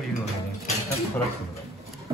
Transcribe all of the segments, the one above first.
かりるのでねちゃんとトラック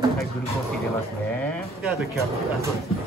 はいグルコース入れますね。であとキャップあそうですね。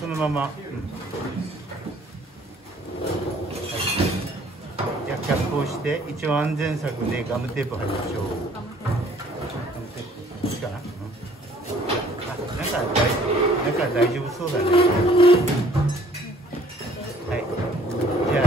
そのまま、うん。じゃキャップをして一応安全策でガムテープ貼りましょう。ガムテープこっちかな、うん、あなんかなんか大丈夫そうだねはいじゃあ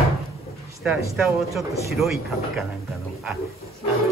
下下をちょっと白い紙かなんかのあ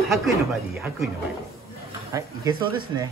白衣の場合でいい白衣の場合ではいいけそうですね。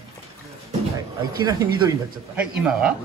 はいあいきなり緑になっちゃった。はい今は？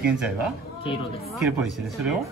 現在は？黄色です。黄色っぽいですね。それを？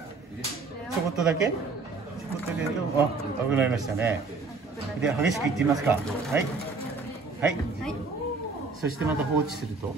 ちょこっとだけ？ちょこっとだけあ危なりましたね。で激しくいってみますか。はい。はい、そしてまた放置すると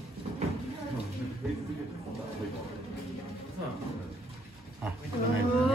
あ危ないですね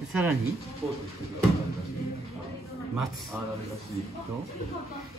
でさらに？待つ。とこ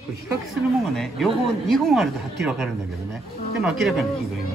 れ比較するものがね両方2本あるとはっきり分かるんだけどね。でも明らかに黄色い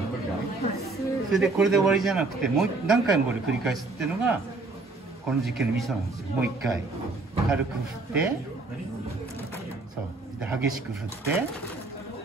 それでこれで終わりじゃなくてもう何回もこれ繰り返すっていうのがこの実験のミソなんですよ。もう一回。軽く振って。そう。で激しく振って。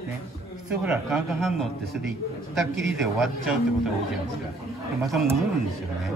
ね。通ほら化学反応ってそれで行ったっきりで終わっちゃうってことが多いじゃないですかでまた戻るんですよね。はい。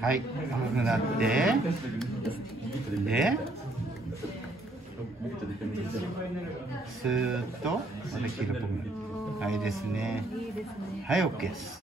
はい。赤くなってでスーッとまた黄色っぽくなる。はいですね。はい OK です